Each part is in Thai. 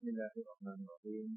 بسم الله الرحمن الرحيم.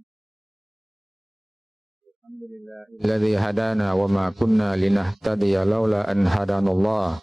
الحمد لله الذي هدانا وما كنا لنهتدي لولا أن هدانا الله.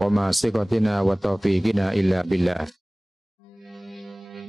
وما ثقتنا وتوفيقنا إلا بالله.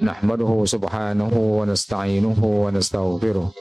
نحمده سبحانه ونستعينه ونستغفره.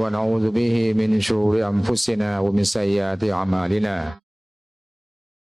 ونعوذ به من شرور أنفسنا ومن سيئات أعمالنا.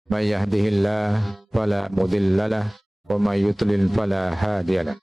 من يهده الله فلا مضل له. ومن يضلل فلا هادي له.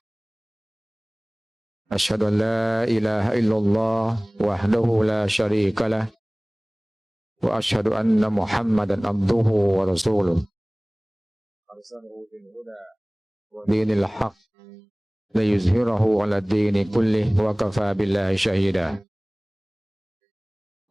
أشهد أن لا إله إلا الله وحده لا شريك له. وأشهد أن محمدا عبده ورسوله. أرسله بالهدى ودين الحق. ليظهره على الدين كله وكفى بالله شهيدا.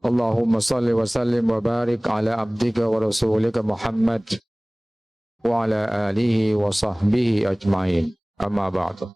اللهم صل وسلم وبارك على عبدك ورسولك محمد وعلى آله وصحبه أجمعين. أما بعد.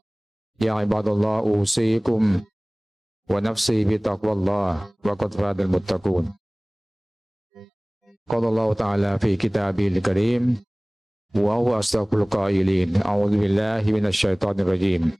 يا عباد الله أوصيكم ونفسي بتقوى الله وقد فاز المتقون. قال الله تعالى في كتابه الكريم وهو أصدق القائلين أعوذ بالله من الشيطان الرجيم.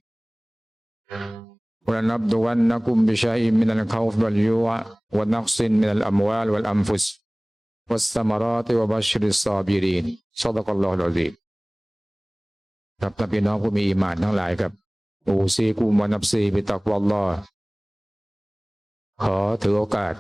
ولنبلونكم بشيء من الخوف والجوع ونقص من الأموال والأنفس والثمرات وبشر الصابرين صدق الله العظيم ครับท่านพี่น้องผู้มีอีหมานทั้งหลายครับอูซีกุมานับซีบิตักวัลลอฮ์ขอถือโอกาส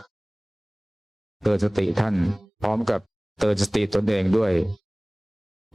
เตือนสติท่าน พร้อมกับเตือนสติตนเองด้วย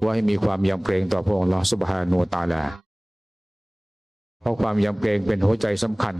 ว่าให้มีความยำเกรงต่อพระองค์ลอสุบฮานูตาลา เพราะความยำเกรงเป็นหัวใจสำคัญ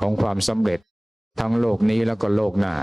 ของความสำเร็จทั้งโลกนี้แล้วก็โลกหน้า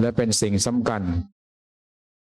และเป็นสิ่งสำคัญ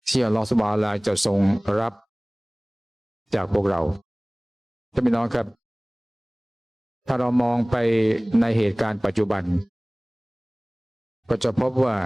ที่อัลลอฮฺสุบานะฮูวะตะอาลาจะทรงรับจากพวกเราท่านพี่น้องครับ ถ้าเรามองไปในเหตุการณ์ปัจจุบัน ก็จะพบว่า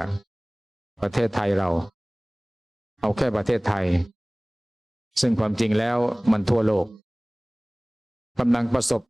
ประเทศไทยเรา เอาแค่ประเทศไทย ซึ่งความจริงแล้วมันทั่วโลกกำลังประสบ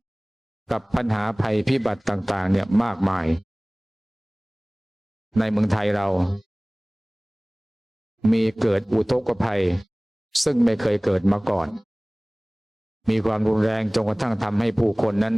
กับปัญหาภัยพิบัติต่าง ๆ เนี่ยมากมาย ในเมืองไทยเรา มีเกิดอุทกภัย ซึ่งไม่เคยเกิดมาก่อน มีความรุนแรงจนกระทั่งทำให้ผู้คนนั้น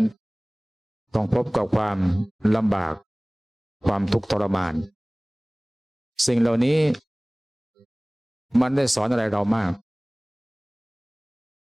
ต้องพบกับความลำบาก ความทุกข์ทรมาน สิ่งเหล่านี้มันได้สอนอะไรเรามาก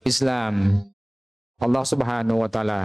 อิสลามอัลลอฮฺสุบฮานูตะอาลา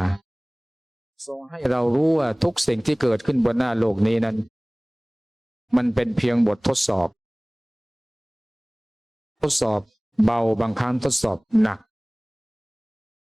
ทรงให้เรารู้ว่าทุกสิ่งที่เกิดขึ้นบนหน้าโลกนี้นั้น มันเป็นเพียงบททดสอบ ทดสอบเบาบางครั้งทดสอบหนัก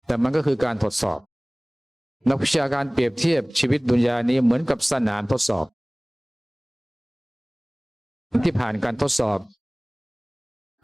แต่มันก็คือการทดสอบ นักวิชาการเปรียบเทียบชีวิตดุนยานี้เหมือนกับสนามทดสอบ ที่ผ่านการทดสอบ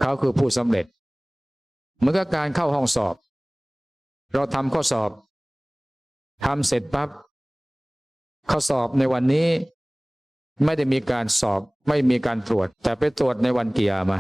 เขาคือผู้สำเร็จ เหมือนกับการเข้าห้องสอบ เราทำข้อสอบทำเสร็จปั๊บข้อสอบในวันนี้ ไม่ได้มีการสอบ ไม่มีการตรวจ แต่ไปตรวจในวันเกียร์มา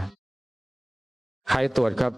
ใครตรวจครับ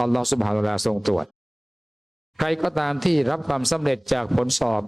อัลลอฮฺสุบฮานุลาทรงตรวจ ใครก็ตามที่รับความสำเร็จจากผลสอบ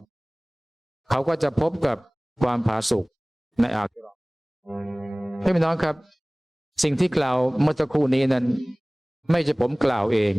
เขาก็จะพบกับความผาสุกในอาคิราะห์ให้พี่น้องครับ สิ่งที่กล่าวเมื่อสักครู่นี้นั้น ไม่ใช่ผมกล่าวเอง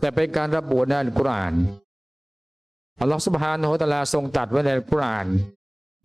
แต่เป็นการระบุในอัลกุรอานอัลลอฮฺสุบฮานะฮูวะตะอาลาทรงตัดไว้ในอัลกุรอาน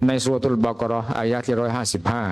ในสุรตุลบากรออายะที่ร้อยห้าสิบห้า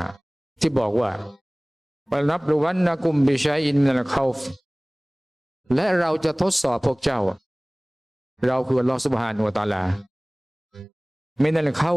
ที่บอกว่าบนับรวันนะกุมบิชัยอินนัลคาฟและเราจะทดสอบพวกเจ้า เราคือลอสุบฮานะฮูวะตาลาไมินัลคา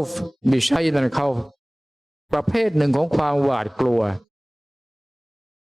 บิชัยอินนัลคาประเภทหนึ่งของความหวาดกลัว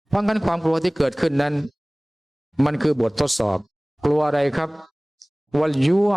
เพราะงั้นความกลัวที่เกิดขึ้นนั้น มันคือบททดสอบ กลัวอะไรครับ วัลยั่ว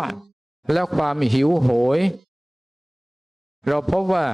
และความหิวโหย เราพบว่า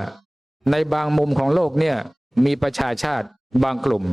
ในบางมุมของโลกเนี่ย มีประชาชาติบางกลุ่ม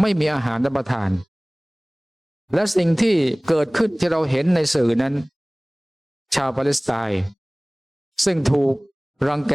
ไม่มีอาหารรับประทาน และสิ่งที่เกิดขึ้นที่เราเห็นในสื่อนั้น ชาวปาเลสไตน์ซึ่งถูกรังแก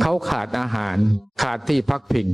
เขาขาดอาหารขาดที่พักพิง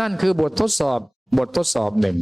นั่นคือบททดสอบบททดสอบหนึ่ง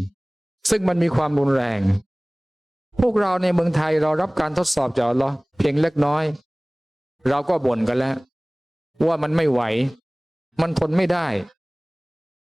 ซึ่งมันมีความรุนแรง พวกเราในเมืองไทยเรารับการทดสอบจากอัลลอฮ์เพียงเล็กน้อย เราก็บ่นกันแล้ว ว่ามันไม่ไหว มันทนไม่ได้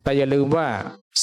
แต่อย่าลืมว่า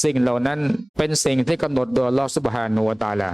สิ่งเหล่านั้นเป็นสิ่งที่กำหนดโดยลอสุบฮานุวตาลา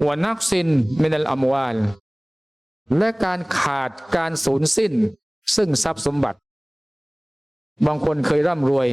หัวนักสินมินัลอัมวาลและการขาดการสูญสิ้น ซึ่งทรัพย์สมบัติ บางคนเคยร่ำรวย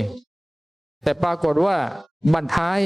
แต่ปรากฏว่าบันท้าย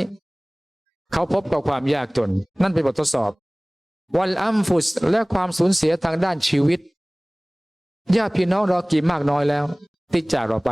เขาพบกับความยากจน นั่นเป็นบททดสอบ วัลอัมฟุสและความสูญเสียทางด้านชีวิตญาติพี่น้องเรากี่มากน้อยแล้วที่จากเราไป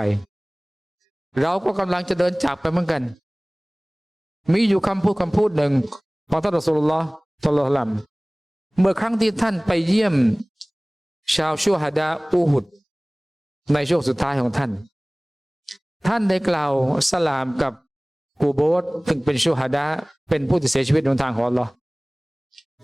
เราก็กำลังจะเดินจากไปเหมือนกัน มีอยู่คำพูดคำพูดหนึ่งของท่านรอสุลลอฮ์ทลลัมเมื่อครั้งที่ท่านไปเยี่ยม ชาวชัวฮดาอูหุด ในช่วงสุดท้ายของท่าน ท่านได้กล่าวสลามกับกูโบสถึงเป็นชัวฮดาเป็นผู้ที่เสียชีวิตในทางของอัลลอฮ์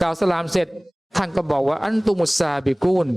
กล่าวสลามเสร็จ ท่านก็บอกว่าอันตุมุสซาบิกูน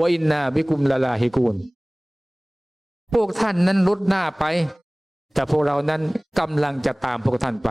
วอินนาบิกุมลาลาฮิกูนพวกท่านนั้นรุดหน้าไป แต่พวกเรานั้นกำลังจะตามพวกท่านไป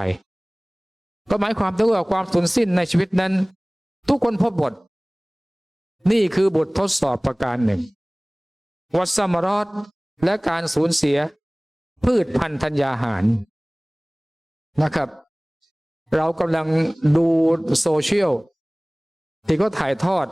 ก็หมายความถึงว่าความสูญสิ้นในชีวิตนั้น ทุกคนพบบทนี่คือบททดสอบประการหนึ่ง วัสมรอดและการสูญเสียพืชพันธัญญาหารนะครับ เรากำลังดูโซเชียลที่เขาถ่ายทอด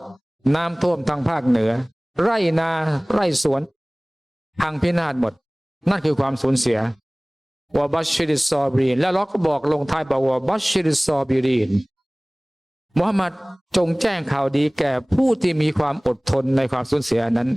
น้ำท่วมทางภาคเหนือ ไร่นาไร่สวนพังพินาศหมด นั่นคือความสูญเสียวบัชชิริซอบรีน แล้วเราก็บอกลงท้ายบอกว่าบัชชิริซอบรีนมุฮัมมัดจงแจ้งข่าวดีแก่ผู้ที่มีความอดทนในความสูญเสียนั้น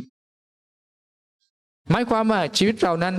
หมายความว่าชีวิตเรานั้น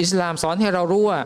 อิสลามสอนให้เรารู้ว่า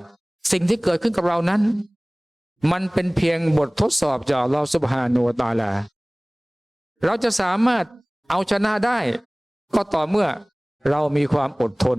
สิ่งที่เกิดขึ้นกับเรานั้น มันเป็นเพียงบททดสอบจากเราสุบฮานูตาลา เราจะสามารถเอาชนะได้ ก็ต่อเมื่อเรามีความอดทน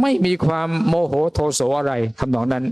ไม่มีความโมโหโทโสอะไรทำนองนั้น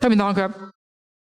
ท่านพี่น้องครับ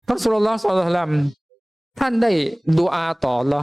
พระสุลต่านสุลต่านท่านได้ดูอาต่อเหรอ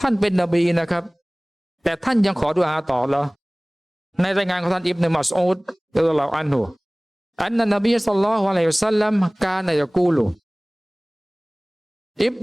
ท่านเป็นนบีนะครับ แต่ท่านยังขอดูอาต่อเหรอในรายงานของท่านอิบเนมัสอูดเออเราอันหูอันนั้นนบีสัลลัลลอฮุอะลัยฮิวสัลลัมกานายกูลู อิบ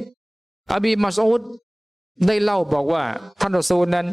อบีมัสอูดได้เล่าบอกว่า ท่านรอซูลนั้น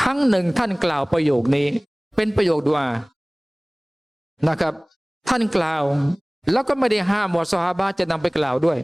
ครั้งหนึ่งท่านกล่าวประโยคนี้ เป็นประโยคดุอานะครับ ท่านกล่าว แล้วก็ไม่ได้ห้ามว่าซอฮาบะจะนำไปกล่าวด้วย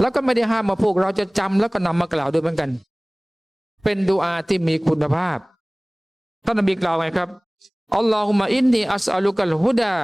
แล้วก็ไม่ได้ห้ามมาพวกเราจะจำแล้วก็นำมากล่าวด้วยเหมือนกัน เป็นดุอาที่มีคุณภาพ ท่านนบีกล่าวไงครับอัลลอฮุมะอินนีอัสอัลุกัลฮุดา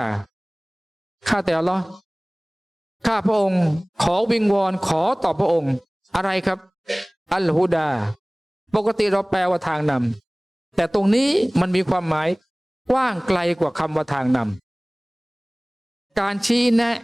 ข้าแต่อัลลอฮ์ ข้าพระองค์ ขอวิงวอนขอต่อพระองค์ อะไรครับ อัลฮุดา ปกติเราแปลว่าทางนำแต่ตรงนี้มันมีความหมายกว้างไกลกว่าคำว่าทางนำการชี้แนะ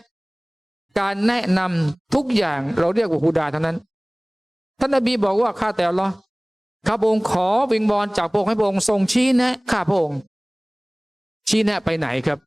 การแนะนำทุกอย่างเราเรียกว่าฮุดาเท่านั้น ท่านนบีบอกว่าข้าแต่ลลอฮ์ข้าพระองค์ขอวิงบอลจากพระองค์ให้พระองค์ทรงชี้แนะข้าพระองค์ชี้แนะไปไหนครับ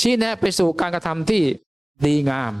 ชี้แนะไปสู่การกระทำที่ดีงาม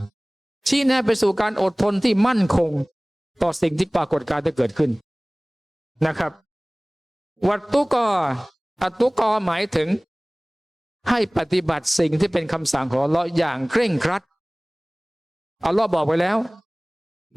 ชี้แนะไปสู่การอดทนที่มั่นคง ต่อสิ่งที่ปรากฏการจะเกิดขึ้นนะครับ วัตตุกออัตุกอหมายถึง ให้ปฏิบัติสิ่งที่เป็นคำสั่งของอัลลอย่างเคร่งครัดอัลลอฮ์บอกไปแล้ว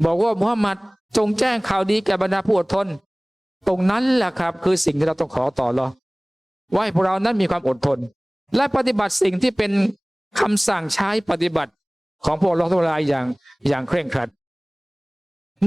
บอกว่ามุฮัมมัดจงแจ้งข่าวดีแก่บรรดาผู้อดทน ตรงนั้นแหละครับ คือสิ่งที่เราต้องขอต่อเรอว่าให้พวกเรานั้นมีความอดทน และปฏิบัติสิ่งที่เป็นคำสั่งใช้ปฏิบัติ ของพวกเราทุกรายอย่างอย่างเคร่งครัด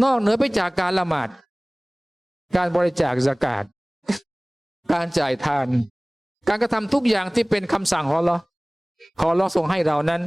นอกเหนือไปจากการละหมาด การบริจาคสกาดการจ่ายทาน การกระทำทุกอย่างที่เป็นคำสั่งของเราขอเราส่งให้เรานั้น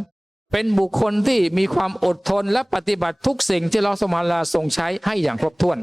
เป็นบุคคลที่มีความอดทนและปฏิบัติทุกสิ่งที่เราสมาลาทรงใช้ให้อย่างครบถ้วน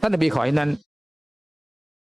ท่านนบีขอให้นั้น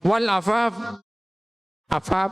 วันอาฟาฟอาฟาฟ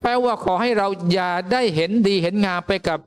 แปลว่าขอให้เราอย่าได้เห็นดีเห็นงามไปกับ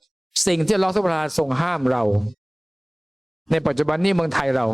สิ่งที่เราสมาลาทรงห้ามเรา ในปัจจุบันนี้เมืองไทยเรา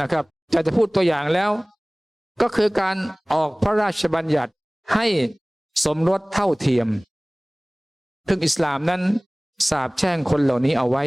นะครับจะจะพูดตัวอย่างแล้ว ก็คือการออกพระราชบัญญัติให้สมรสเท่าเทียมถึงอิสลามนั้นสาบแช่งคนเหล่านี้เอาไว้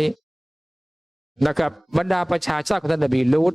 นะครับบรรดาประชาชาติของท่านนบีลูด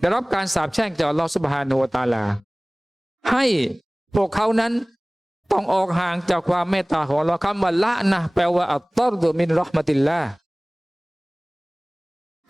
ได้รับการสาบแช่งจากลอสุบฮานุวะตาลา ให้พวกเขานั้น ต้องออกห่างจากความเมตตาของเราคำว่าละนะแปลว่าอัตตอรดุมินรหมติลละ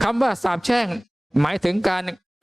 คำว่าสาบแช่ง หมายถึงการ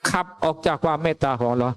ขับออกจากความเมตตาของเรา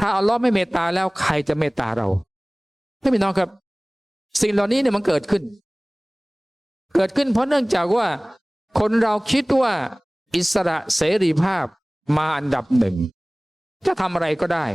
ถ้าอัลลอฮ์ไม่เมตตาแล้วใครจะเมตตาเราไม่มีน้องครับ สิ่งเหล่านี้เนี่ยมันเกิดขึ้น เกิดขึ้นเพราะเนื่องจากว่า คนเราคิดว่าอิสระเสรีภาพมาอันดับหนึ่ง จะทำอะไรก็ได้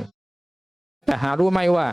แต่หารู้ไหมว่า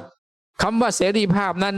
คำว่าเสรีภาพนั้น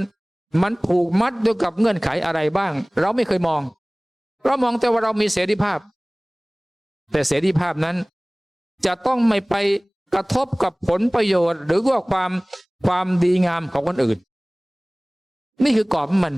มันผูกมัดด้วยกับเงื่อนไขอะไรบ้าง เราไม่เคยมอง เรามองแต่ว่าเรามีเสรีภาพ แต่เสรีภาพนั้น จะต้องไม่ไปกระทบกับผลประโยชน์ หรือว่าความความดีงามของคนอื่น นี่คือกรอบมัน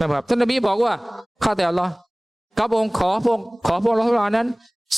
นะครับท่านนบีบอกว่าข้าแต่อัลลอฮ์ข้าพระองค์ขอพระองค์ขอพระองค์ละนั้น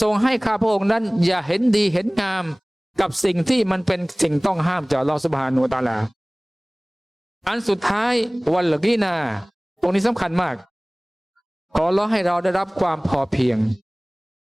ทรงให้ข้าพระองค์นั้น อย่าเห็นดีเห็นงามกับสิ่งที่มันเป็นสิ่งต้องห้ามจากอัลลอฮ์สุบฮานูตาลา อันสุดท้ายวันละกีนา ตรงนี้สำคัญมาก ขอร้องให้เราได้รับความพอเพียง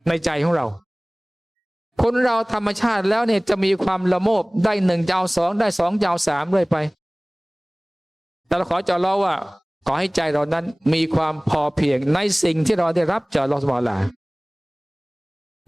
ในใจของเรา คนเราธรรมชาติแล้วเนี่ยจะมีความละโมบได้หนึ่งจะเอาสองได้สองจะเอาสามเรื่อยไป แต่เราขอจะรอว่า ขอให้ใจเรานั้นมีความพอเพียงในสิ่งที่เราได้รับจากลอสุบฮานะฮูวะตะอลา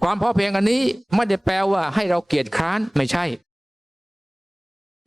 ความพอเพียงอันนี้ไม่ได้แปลว่าให้เราเกียจคร้านไม่ใช่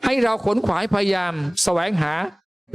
ให้เราขนขวายพยายามแสวงหา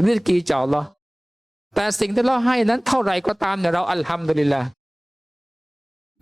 ริสกีจากอัลลอแต่สิ่งที่เราให้นั้นเท่าไหร่ก็ตามเนี่ยเราอัลฮัมดุลิลละ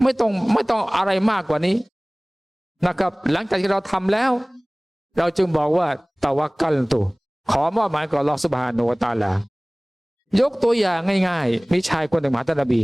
ไม่ต้องไม่ต้องอะไรมากกว่านี้นะครับ หลังจากที่เราทำแล้ว เราจึงบอกว่าตะวักกันตุขอมอบหมายกับอัลอสุบฮานุวตาลายกตัวอย่างง่าย ๆ มีชายคนหนึ่งมหาท่านนบี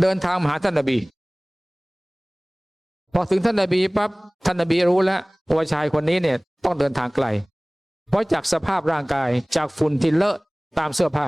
เดินทางมหาท่านนบี พอถึงท่านนบีปั๊บท่านนบีรู้แล้วว่าชายคนนี้เนี่ยต้องเดินทางไกล เพราะจากสภาพร่างกายจากฝุ่นที่เลอะตามเสื้อผ้า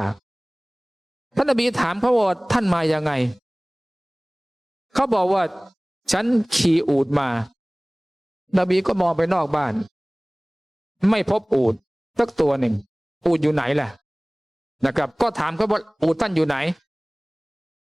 ท่านนบีถามเขาว่าท่านมายังไง เขาบอกว่า ฉันขี่อูดมา นบีก็มองไปนอกบ้าน ไม่พบอูดสักตัวหนึ่ง อูดอยู่ไหนล่ะนะครับ ก็ถามเขาว่าอูดท่านอยู่ไหน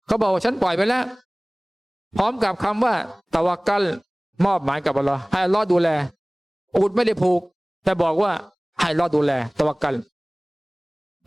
เขาบอกว่าฉันปล่อยไปแล้ว พร้อมกับคำว่าตะวักกัลมอบหมายกับอัลลอฮ์ให้อัลลอฮ์ดูแลอูดไม่ได้ผูก แต่บอกว่าให้อัลลอฮ์ดูแลตะวักกัล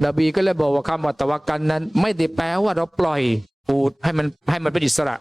นบีก็เลยบอกว่าคำว่าตะวักกัลนั้น ไม่ได้แปลว่าเราปล่อยอูดให้มันให้มันเป็นอิสระ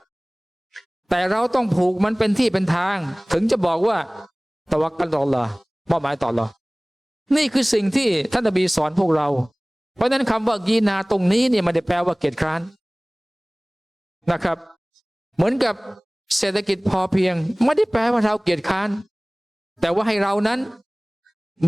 แต่เราต้องผูกมันเป็นที่เป็นทาง ถึงจะบอกว่าตะวักกัลต่อลลอมอบหมายต่อลลอนี่คือสิ่งที่ท่านนบีสอนพวกเรา เพราะฉะนั้นคำว่ากีนาตรงนี้เนี่ยไม่ได้แปลว่าเกียรติคร้านนะครับ เหมือนกับเศรษฐกิจพอเพียง ไม่ได้แปลว่าเราเกียรติค้าน แต่ว่าให้เรานั้น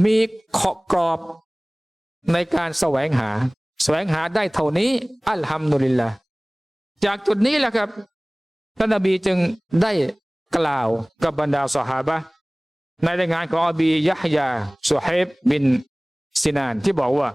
มีขอบกรอบในการแสวงหา แสวงหาได้เท่านี้ อัลฮัมดุลิลละจากจุดนี้แหละครับท่านนบีจึงได้กล่าวกับบรรดาสหาบะในรายงานของอบียะฮยาสุฮับบินซินานที่บอกว่า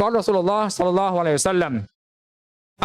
กอรอสุลลอฮ์สัลลัลลอฮุอะลัยฮิวะสัลลัม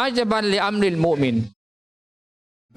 อาจบันลิอัมริลมุมิน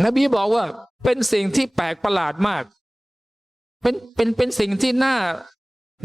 นบีบอกว่าเป็นสิ่งที่แปลกประหลาดมาก เป็นเป็นเป็นสิ่งที่น่า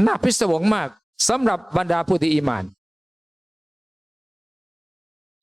น่าพิศวงมากสำหรับบรรดาผู้ที่อีหมาน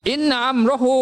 อินนามรหู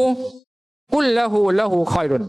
กุลละหูละหูคอยรุน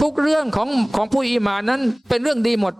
ทุกเรื่องของของผู้อีหมานนั้นเป็นเรื่องดีหมด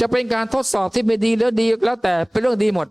จะเป็นการทดสอบที่ไม่ดีหรือดีแล้วแต่เป็นเรื่องดีหมด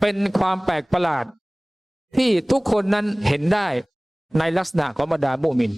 เป็นความแปลกประหลาดที่ทุกคนนั้นเห็นได้ ในลักษณะของบรรดามุมิน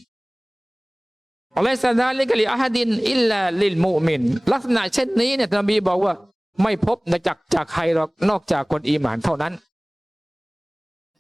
อัลลอฮฺสัลลิกลิอาฮดินอิลลาลิลมุมิน ลักษณะเช่นนี้เนี่ยนบีบอกว่าไม่พบนจากจากใครหรอกนอกจากคนอีหมานเท่านั้น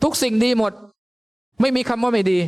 ทุกสิ่งดีหมด ไม่มีคำว่าไม่ดี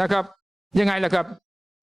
นะครับ ยังไงล่ะครับ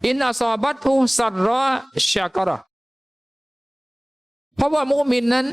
อินอัซอบัตทูสัรรอชากระเพราะว่ามุมินนั้น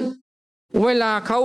เวลาเขา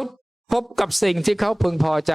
พบกับสิ่งที่เขาพึงพอใจ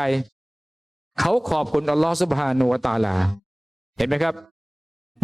เขาขอบคุณอัลลอฮฺสุบฮานูวตาลา เห็นไหมครับ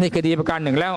นี่คือดีประการหนึ่งแล้ว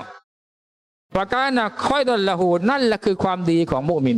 ประการนะค่อยดลละหูนั่นแหละคือความดีของมุมิน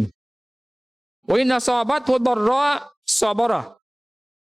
วินาซอบัตทุดรอซอบรอ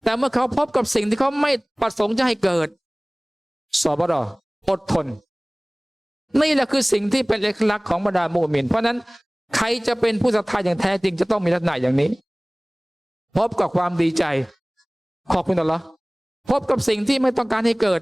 แต่เมื่อเขาพบกับสิ่งที่เขาไม่ประสงค์จะให้เกิดซอบรออดทน นี่แหละคือสิ่งที่เป็นเอกลักษณ์ของบรรดามุมิน เพราะนั้นใครจะเป็นผู้ศรัทธาอย่างแท้จริงจะต้องมีลักษณะอย่างนี้ พบกับความดีใจ ขอบคุณอัลลอฮ์ พบกับสิ่งที่ไม่ต้องการให้เกิด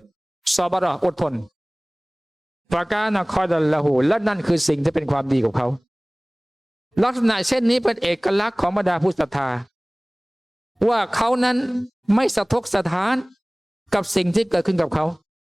ซอบรออดทนฟาการนคอยดัลละหูและนั่นคือสิ่งที่เป็นความดีของเขา ลักษณะเช่นนี้เป็นเอกลักษณ์ของบรรดาผู้ศรัทธา ว่าเขานั้นไม่สะทกสะท้านกับสิ่งที่เกิดขึ้นกับเขา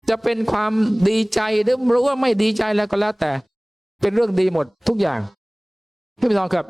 จะเป็นความดีใจหรือรู้ว่าไม่ดีใจแล้วก็แล้วแต่ เป็นเรื่องดีหมดทุกอย่างพี่พี่น้องครับ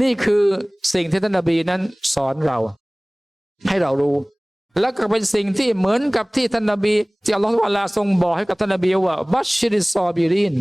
นี่คือสิ่งที่ท่านนบีนั้นสอนเรา ให้เรารู้ แล้วก็เป็นสิ่งที่เหมือนกับที่ท่านนบีที่อัลลอฮฺวะลาทรงบอกให้กับท่านนบีว่าบัชชิริซอบิริน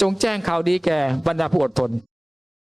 จงแจ้งข่าวดีแก่บรรดาผู้อดทน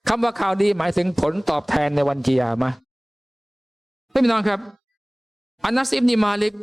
คำว่าข่าวดีหมายถึงผลตอบแทนในวันกิยามะพี่น้องครับอานัสอิบนีมาลิก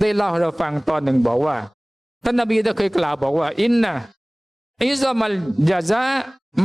ได้เล่าให้เราฟังตอนหนึ่งบอกว่าท่านนบีได้เคยกล่าวบอกว่า อินนะอิซามัลยาซา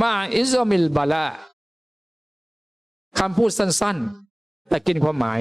มาอิซามิลบาลาคำพูดสั้น ๆ แต่กินความหมาย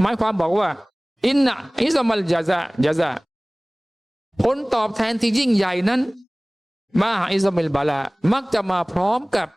หมายความบอกว่า อินนะอิซามัลยาซายาซาผลตอบแทนที่ยิ่งใหญ่นั้น มาอิซามิลบาลา มักจะมาพร้อมกับ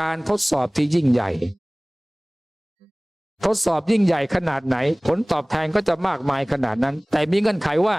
การทดสอบที่ยิ่งใหญ่ ทดสอบยิ่งใหญ่ขนาดไหน ผลตอบแทนก็จะมากมายขนาดนั้น แต่มีเงื่อนไขว่า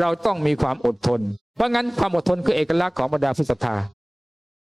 เราต้องมีความอดทน เพราะงั้นความอดทนคือเอกลักษณ์ของบรรดาผู้ศรัทธา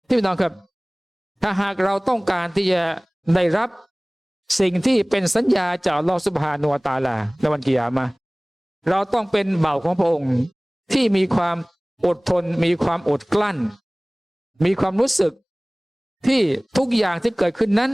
ที่พี่น้องครับ ถ้าหากเราต้องการที่จะได้รับ สิ่งที่เป็นสัญญาจากลอสุบฮานุวตาลาในวันกิยามะเราต้องเป็นเบ่าของพระองค์ที่มีความอดทน มีความอดกลั้น มีความรู้สึกที่ทุกอย่างที่เกิดขึ้นนั้น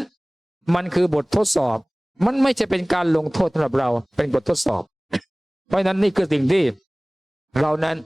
มันคือบททดสอบ มันไม่ใช่เป็นการลงโทษสำหรับเราเป็นบททดสอบ เพราะนั้นนี่คือสิ่งที่ เรานั้น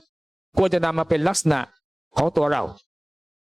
ควรจะนำมาเป็นลักษณะของตัวเรา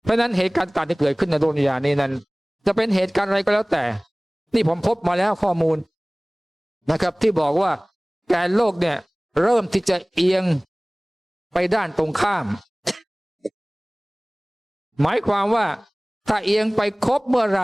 เพราะฉะนั้นเหตุการณ์ต่างที่เกิดขึ้นในโลกนิยานี้นั้น จะเป็นเหตุการณ์อะไรก็แล้วแต่ นี่ผมพบมาแล้วข้อมูลนะครับ ที่บอกว่าแกนโลกเนี่ย เริ่มที่จะเอียงไปด้านตรงข้าม หมายความว่าถ้าเอียงไปครบเมื่อไร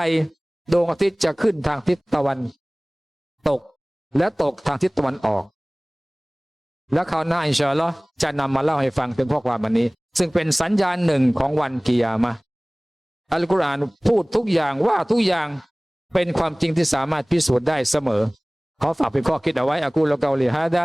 ดวงอาทิตย์จะขึ้นทางทิศตะวัน ตกและตกทางทิศตะวันออก แล้วคราวหน้าอินชาอัลลอฮ์จะนำมาเล่าให้ฟังถึงข้อความวันนี้ ซึ่งเป็นสัญญาณหนึ่งของวันกิยามะอัลกุรอานพูดทุกอย่างว่าทุกอย่าง เป็นความจริงที่สามารถพิสูจน์ได้เสมอ ขอฝากเป็นข้อคิดเอาไว้อากูลกาลิฮะดะ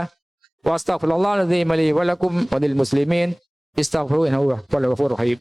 วะสตัฆฟิรุลลอฮ์ละดีมะลีวะละกุมวะลิลมุสลิมีนอิสตัฆฟิรุอินฮุวะวะลกฟูรรฮีม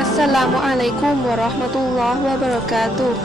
อัสสลามุอะลัยกุมวะเราะห์มะตุลลอฮ์วะบะเราะกาตุฮ์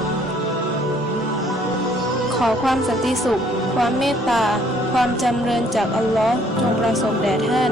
ขอความสันติสุข ความเมตตา ความจำเริญจากอัลลอฮ์จงประสบแด่ท่าน